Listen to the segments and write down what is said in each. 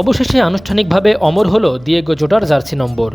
অবশেষে আনুষ্ঠানিকভাবে অমর হলো দিয়েগো জোটার জার্সি নম্বর।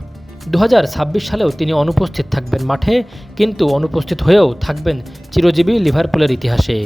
দু হাজার ছাব্বিশ সালেও তিনি অনুপস্থিত থাকবেন মাঠে, কিন্তু অনুপস্থিত হয়েও থাকবেন চিরজীবী লিভারপুলের ইতিহাসে।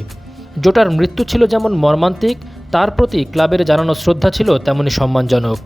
জোটার মৃত্যু ছিল যেমন মর্মান্তিক, তার প্রতি ক্লাবের জানানো শ্রদ্ধা ছিল তেমনই সম্মানজনক।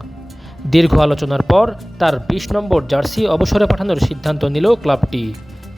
দীর্ঘ আলোচনার পর তার বিশ নম্বর জার্সি অবসরে পাঠানোর সিদ্ধান্ত নিল ক্লাবটি।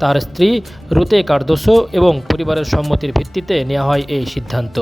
তার স্ত্রী রুতে কার্দোসো এবং পরিবারের সম্মতির ভিত্তিতে নেওয়া হয় এই সিদ্ধান্ত।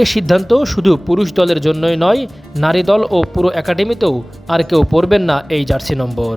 এ সিদ্ধান্ত শুধু পুরুষ দলের জন্যই নয়, নারী দল ও পুরো একাডেমিতেও আর কেউ পরবেন না এই জার্সি নম্বর।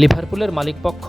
লিভারপুলের মালিকপক্ষ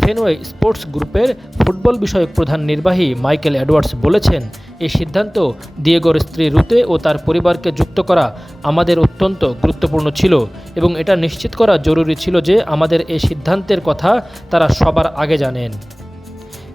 ফেনওয়ে স্পোর্টস গ্রুপের ফুটবল বিষয়ক প্রধান নির্বাহী মাইকেল অ্যাডওয়ার্ডস বলেছেন এই সিদ্ধান্ত দিয়েগোর স্ত্রী রুতে ও তার পরিবারকে যুক্ত করা আমাদের অত্যন্ত গুরুত্বপূর্ণ ছিল এবং এটা নিশ্চিত করা জরুরি ছিল যে আমাদের এই সিদ্ধান্তের কথা তারা সবার আগে জানেন।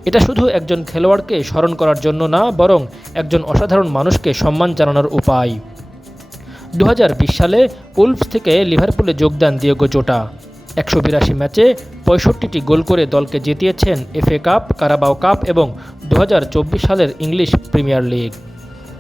এটা শুধু একজন খেলোয়াড়কে স্মরণ করার জন্য না, বরং একজন অসাধারণ মানুষকে সম্মান জানানোর উপায়। দু হাজার বিশ সালে উলফস থেকে লিভারপুলে যোগদান দিয়েগো জোটা। একশো বিরাশি ম্যাচে পঁয়ষট্টিটি গোল করে দলকে জিতিয়েছেন এফএ কাপ, কারাবাও কাপ এবং দু হাজার চব্বিশ সালের ইংলিশ প্রিমিয়ার লিগ।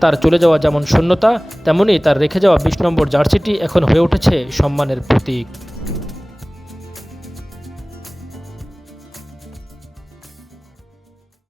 তার চলে যাওয়া যেমন শূন্যতা তেমনই তার রেখে যাওয়া বিশ নম্বর জার্সিটি এখন হয়ে উঠেছে সম্মানের প্রতীক।